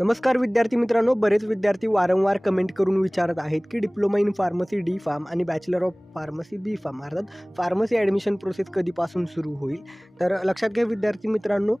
नमस्कार विद्यार्थी मित्रांनो बरेच विद्यार्थी वारंवार कमेंट करून विचारत आहेत की diploma in pharmacy D pharm आणि bachelor of pharmacy B pharm अर्थात फार्मसी ॲडमिशन प्रोसेस कधीपासून सुरू होईल? तर लक्षात घ्या विद्यार्थी मित्रांनो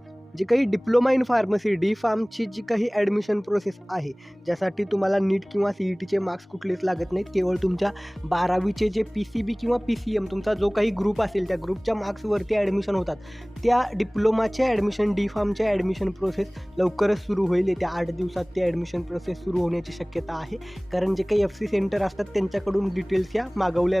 जी काही डिप्लोमा इन फार्मसी डी फार्मची जी काही ॲडमिशन प्रोसेस आहे ज्यासाठी तुम्हाला नीट किंवा सी ई टीचे मार्क्स कुठलेच लागत नाहीत केवळ तुमच्या बारावीचे जे पी सी बी किंवा पी सी एम तुमचा जो काही ग्रुप असेल त्या ग्रुपच्या मार्क्सवरती ॲडमिशन होतात. त्या डिप्लोमाच्या ॲडमिशन डी फार्मच्या ॲडमिशन प्रोसेस लवकरच सुरू होईल. येत्या आठ दिवसात ते ॲडमिशन प्रोसेस सुरू होण्याची शक्यता आहे. कारण जे काही एफ सी सेंटर असतात त्यांच्याकडून डिटेल्स या मागवल्या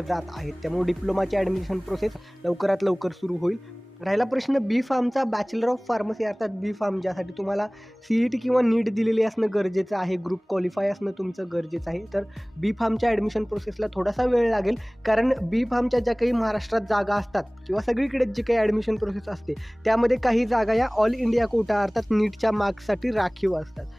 जात आहेत. त्यामुळे डिप्लोमाची ॲडमिशन प्रोसेस लवकरात लवकर सुरू होईल. राहिला प्रश्न बी फार्मचा बॅचलर ऑफ फार्मसी अर्थात बी फार्म ज्यासाठी तुम्हाला सी ई टी किंवा नीट दिलेली असणं गरजेचं आहे ग्रुप क्वालिफाय असणं तुमचं गरजेचं आहे. तर बी फार्मच्या ॲडमिशन प्रोसेसला थोडासा वेळ लागेल. कारण बी फार्मच्या ज्या काही महाराष्ट्रात जागा असतात किंवा सगळीकडे जी काही ॲडमिशन प्रोसेस असते त्यामध्ये काही जागा या ऑल इंडिया कोटा अर्थात नीटच्या मार्क्ससाठी राखीव असतात.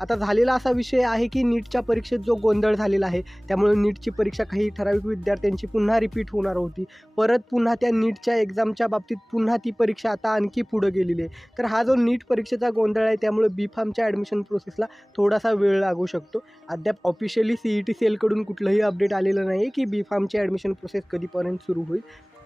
आता झालेला असा विषय आहे की नीटच्या परीक्षेत जो गोंधळ झालेला आहे त्यामुळे नीटची परीक्षा काही ठराविक विद्यार्थ्यांची पुन्हा रिपीट होणार होती. परत पुन्हा त्या नीटच्या एक्झामच्या बाबतीत पुन्हा ती परीक्षा आता आणखी पुढं गेलेली आहे. तर हा जो नीट परीक्षेचा गोंधळ आहे त्यामुळे बी फार्मच्या ॲडमिशन प्रोसेसला थोडासा वेळ लागू शकतो. अद्याप ऑफिशियली सी ई टी सेलकडून कुठलंही अपडेट आलेलं नाही आहे की बी फार्मची ॲडमिशन प्रोसेस कधीपर्यंत सुरू होईल.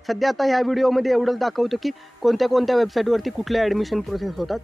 सध्या आता ह्या व्हिडिओमध्ये एवढंच दाखवतो की कोणत्या कोणत्या वेबसाईटवरती कुठल्या ॲडमिशन प्रोसेस होतात.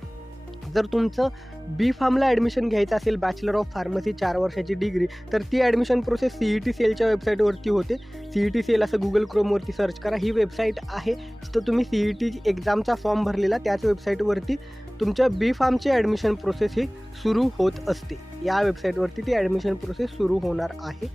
जर तुमचं बी फार्मला ॲडमिशन घ्यायचं असेल बॅचलर ऑफ फार्मसी चार वर्षाची डिग्री तर ती admission process C E T सेलच्या वेबसाईटवरती होते. सी ई टी सेल असं गुगल क्रोमवरती सर्च करा. ही वेबसाईट आहे. तिथं तुम्ही सी ई टी एक्झामचा फॉर्म भरलेला त्याच वेबसाईटवरती तुमच्या बी फार्मची ॲडमिशन प्रोसेस ही सुरू होत असते. या वेबसाईटवरती ती ॲडमिशन प्रोसेस सुरू होणार आहे.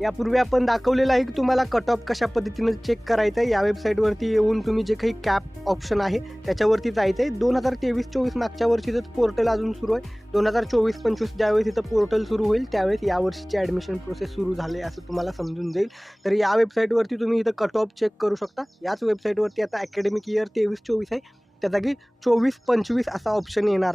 यापूर्वी आपण दाखवलेलं आहे की तुम्हाला कट ऑफ कशा पद्धतीनं चेक करायचं आहे. या वेबसाईटवरती येऊन तुम्ही जे काही कॅप ऑप्शन आहे त्याच्यावरती जायचं आहे दोन हजार तेवीस चोवीस मागच्या वर्षीचंच पोर्टल अजून सुरू आहे दोन हजार चोवीस पंचवीस ज्यावेळेस इथं पोर्टल सुरू होईल त्यावेळेस यावर्षीची ॲडमिशन प्रोसेस सुरू झाले असं तुम्हाला समजून जाईल. तर या वेबसाईटवरती तुम्ही इथं कट ऑफ चेक करू शकता. याच वेबसाईटवरती आता अकॅडमिक इयर तेवीस चोवीस आहे. त्या जागी चोवीस पंचवीस असा ऑप्शन येणार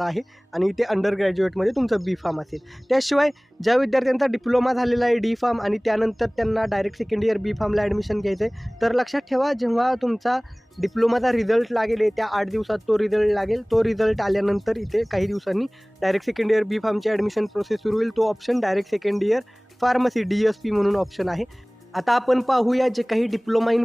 आहे. आणि इथे अंडर ग्रॅज्युएटमध्ये तुमचं बी फार्म असेल. त्याशिवाय ज्या विद्यार्थ्यांचा डिप्लोमा झालेला आहे डी फार्म आणि त्यानंतर त्यांना डायरेक्ट सेकंड इयर बी फार्मला ॲडमिशन घ्यायचं आहे तर लक्षात ठेवा जेव्हा तुमचा डिप्लोमाचा रिझल्ट लागेल त्या आठ दिवसात तो रिझल्ट लागेल तो रिझल्ट आल्यानंतर इथे काही दिवसांनी डायरेक्ट सेकंड इयर बी फार्मची ॲडमिशन प्रोसेस सुरू होईल. तो option direct second year pharmacy D S P म्हणून ऑप्शन आहे. आता आपण पाहूया जे काही डिप्लोमा इन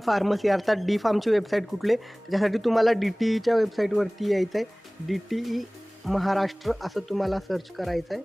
फार्मसी अर्थात डी फार्मची वेबसाईट कुठले? त्याच्यासाठी तुम्हाला डी टी ईच्या वेबसाईटवरती यायचं आहे डी टी ई महाराष्ट्र असं तुम्हाला सर्च करायचं आहे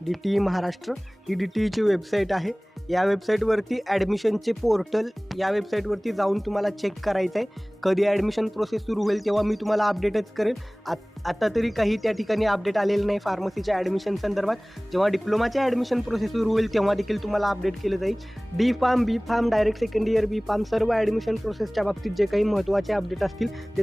डी टी ई महाराष्ट्र ही डी टी ईची वेबसाईट आहे. या वेबसाईटवरती ॲडमिशनचे पोर्टल या वेबसाईटवरती जाऊन तुम्हाला चेक करायचं आहे कधी ॲडमिशन प्रोसेस सुरू होईल तेव्हा मी तुम्हाला अपडेटच करेन आत आता तरी काही त्या ठिकाणी अपडेट आलेलं नाही फार्मसीच्या ॲडमिशन संदर्भात. जेव्हा डिप्लोमाच्या ॲडमिशन प्रोसेस सुरू होईल तेव्हा देखील तुम्हाला अपडेट केलं जाईल. D pharm B pharm direct second year B pharm सर्व ॲडमिशन प्रोसेसच्या बाबतीत जे काही महत्त्वाचे अपडेट असतील ते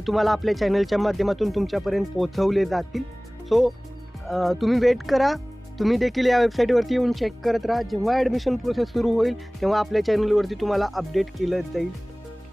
तुम्हाला आपल्या चॅनलच्या माध्यमातून तुमच्यापर्यंत पोहोचवले जातील. सो तुम्ही वेट करा. तुम्ही देखील या वेबसाईटवरती येऊन चेक करत राहा. जेव्हा ॲडमिशन प्रोसेस सुरू होईल तेव्हा आपल्या चॅनलवरती तुम्हाला अपडेट केलं जाईल.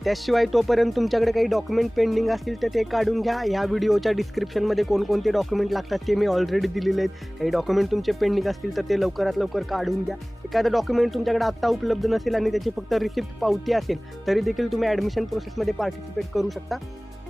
त्याशिवाय तोपर्यंत तुमच्याकडे काही डॉक्युमेंट पेंडिंग असतील तर ते काढून घ्या. या व्हिडिओच्या डिस्क्रिप्शनमध्ये कोणकोणते डॉक्युमेंट लागतात ते मी ऑलरेडी दिलेले आहेत. काही डॉक्युमेंट तुमचे पेंडिंग असतील तर ते लवकरात लवकर काढून घ्या. एखादं डॉक्युमेंट तुमच्याकडे आत्ता उपलब्ध नसेल आणि त्याची फक्त रिसिप्ट पावती असेल तरी देखील तुम्ही ॲडमिशन प्रोसेसमध्ये पार्टिसिपेट करू शकता.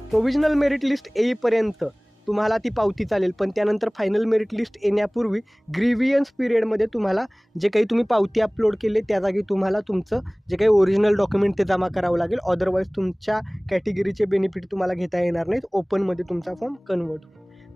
प्रोव्हिजनल मेरिट लिस्ट येईपर्यंत तुम्हाला ती पावती चालेल. पण त्यानंतर फायनल मेरिट लिस्ट येण्यापूर्वी ग्रीवियन्स पिरियडमध्ये तुम्हाला जे काही तुम्ही पावती अपलोड केले त्या जागी तुम्हाला तुमचं जे काही ओरिजिनल डॉक्युमेंट ते जमा करावं लागेल. अदरवाईज तुमच्या कॅटेगरीचे बेनिफिट तुम्हाला घेता येणार नाहीत. ओपनमध्ये तुमचा फॉर्म कन्वर्ट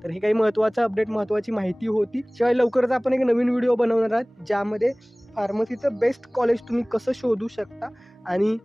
तर हे काही महत्त्वाचं अपडेट महत्त्वाची माहिती होती. शिवाय लवकरच आपण एक नवीन व्हिडिओ बनवणार आहात ज्यामध्ये फार्मसीचं बेस्ट कॉलेज तुम्ही कसं शोधू शकता आणि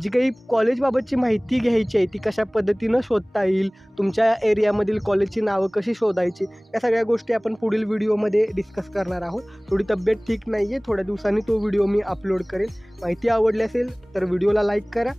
जी काही कॉलेजबाबतची माहिती घ्यायची आहे ती कशा पद्धतीनं शोधता येईल तुमच्या एरियामधील कॉलेजची नावं कशी शोधायची या सगळ्या गोष्टी आपण पुढील व्हिडिओमध्ये डिस्कस करणार आहोत. थोडी तब्येत ठीक नाही आहे थोड्या दिवसांनी तो व्हिडिओ मी अपलोड करेल. माहिती आवडली असेल तर व्हिडिओला लाईक करा.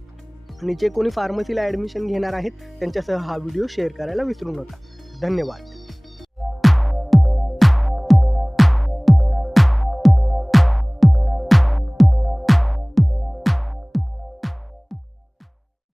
आणि जे कोणी फार्मसीला ॲडमिशन घेणार आहेत त्यांच्यासह हा व्हिडिओ शेअर करायला विसरू नका. धन्यवाद.